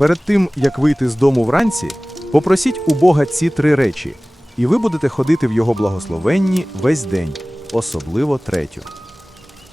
Перед тим, як вийти з дому вранці, попросіть у Бога ці три речі, і ви будете ходити в Його благословенні весь день, особливо третю.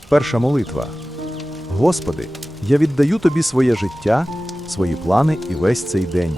Перша молитва. Господи, я віддаю Тобі своє життя, свої плани і весь цей день.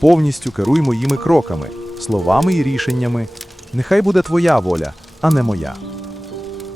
Повністю керуй моїми кроками, словами і рішеннями. Нехай буде Твоя воля, а не моя.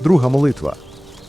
Друга молитва.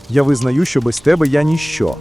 Я визнаю, що без Тебе я ніщо.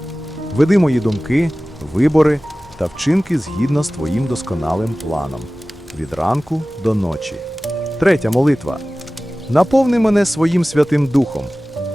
Веди мої думки, вибори та вчинки згідно з Твоїм досконалим планом. Від ранку до ночі. Третя молитва. Наповни мене своїм Святим Духом,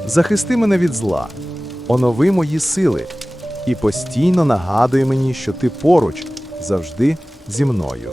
захисти мене від зла, онови мої сили і постійно нагадуй мені, що ти поруч завжди зі мною.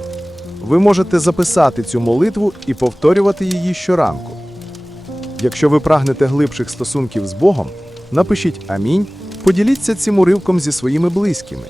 Ви можете записати цю молитву і повторювати її щоранку. Якщо ви прагнете глибших стосунків з Богом, напишіть амінь, поділіться цим уривком зі своїми близькими.